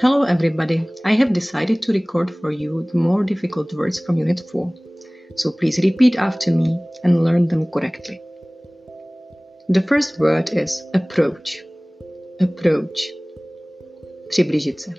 Hello everybody, I have decided to record for you the more difficult words from Unit 4. So please repeat after me and learn them correctly. The first word is approach. Approach. Přiblížit se.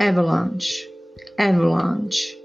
Avalanche. Avalanche.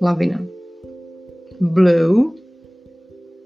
Lavina. Blow.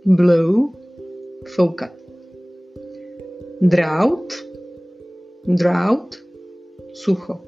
Blow. Foukat. Drought. Drought. Sucho.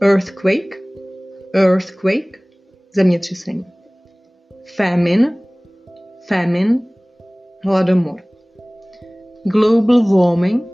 Earthquake. Earthquake. Zemětřesení. Famine. Famine. Hladomor. Global warming.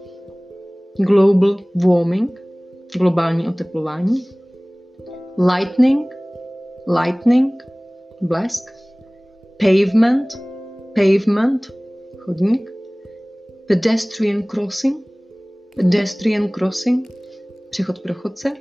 Global warming. Globální oteplování. Lightning. Lightning. Blesk. Pavement. Pavement. Chodník. Pedestrian crossing. Pedestrian crossing. Přechod pro chodce.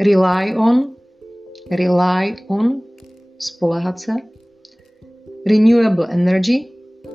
Rely on. Rely on. Spolehat se. Renewable energy.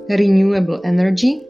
Renewable energy.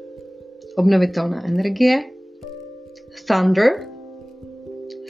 Obnovitelná energie. Thunder.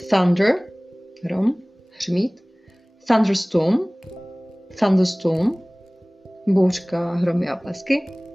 Thunder. Hrom. Hřmít. Thunderstorm. Thunderstorm. Bouřka, hromy a blesky.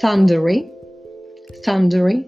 Thundery. Thundery.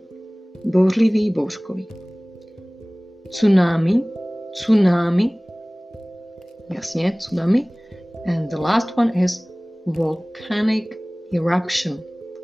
Bouřlivý, bouřkový. Tsunami. Tsunami. Jasně, tsunami. And the last one is volcanic eruption.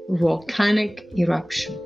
Volcanic eruption.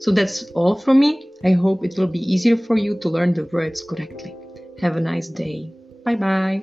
So that's all from me. I hope it will be easier for you to learn the words correctly. Have a nice day. Bye bye.